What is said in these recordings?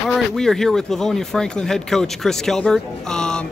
All right, we are here with Livonia Franklin head coach Chris Kelbert. Um,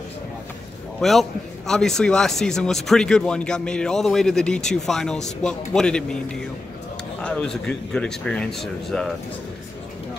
well, obviously last season was a pretty good one. You got made it all the way to the D2 finals. What what did it mean to you? Uh, it was a good good experience. It was uh,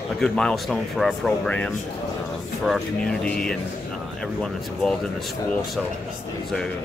a good milestone for our program, uh, for our community, and uh, everyone that's involved in the school. So it was a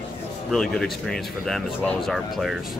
really good experience for them as well as our players.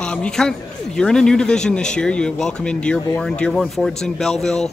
Um, you kind of, you're in a new division this year. You welcome in Dearborn, Dearborn Fordson in Belleville.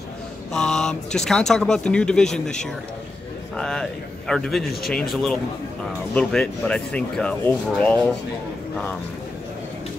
Um, just kind of talk about the new division this year. Uh, our division's changed a little, uh, a little bit, but I think uh, overall, um,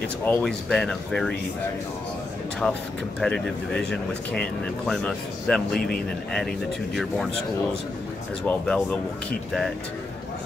it's always been a very tough, competitive division with Canton and Plymouth. Them leaving and adding the two Dearborn schools, as well Belleville, will keep that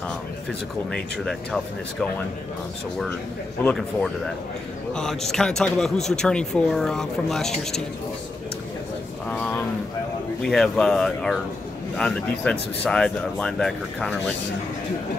um, physical nature, that toughness going. Um, so we're we're looking forward to that. Uh, just kind of talk about who's returning for uh, from last year's team. Um, we have uh, our on the defensive side, our linebacker Connor Linton,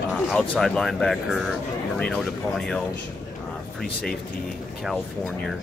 uh, outside linebacker Marino DePonio, uh, free safety California,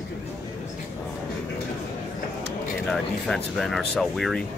and uh, defensive end Arcel Weary.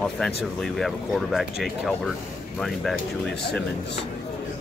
Offensively, we have a quarterback Jake Kelbert, running back Julius Simmons,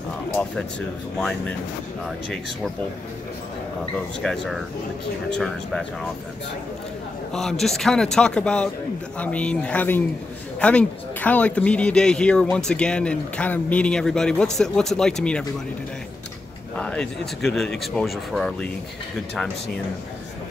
uh, offensive lineman uh, Jake Swerple. Uh, those guys are the key returners back on offense. Um, just kind of talk about, I mean, having having kind of like the media day here once again, and kind of meeting everybody. What's it What's it like to meet everybody today? Uh, it, it's a good exposure for our league. Good time seeing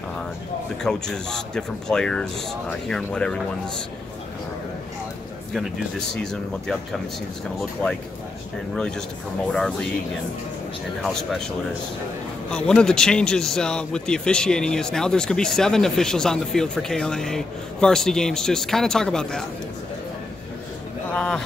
uh, the coaches, different players, uh, hearing what everyone's going to do this season, what the upcoming season is going to look like, and really just to promote our league and, and how special it is. Uh, one of the changes uh, with the officiating is now there's going to be seven officials on the field for KLAA varsity games. Just kind of talk about that. Uh,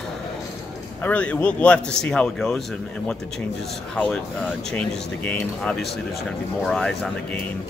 I really we'll, we'll have to see how it goes and, and what the changes, how it uh, changes the game. Obviously, there's going to be more eyes on the game.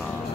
Um,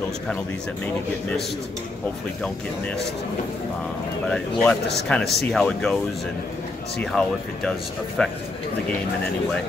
those penalties that maybe get missed, hopefully don't get missed. Um, but I, we'll have to kind of see how it goes and see how if it does affect the game in any way.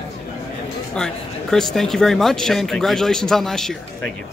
All right, Chris, thank you very much, yep, and congratulations you. on last year. Thank you.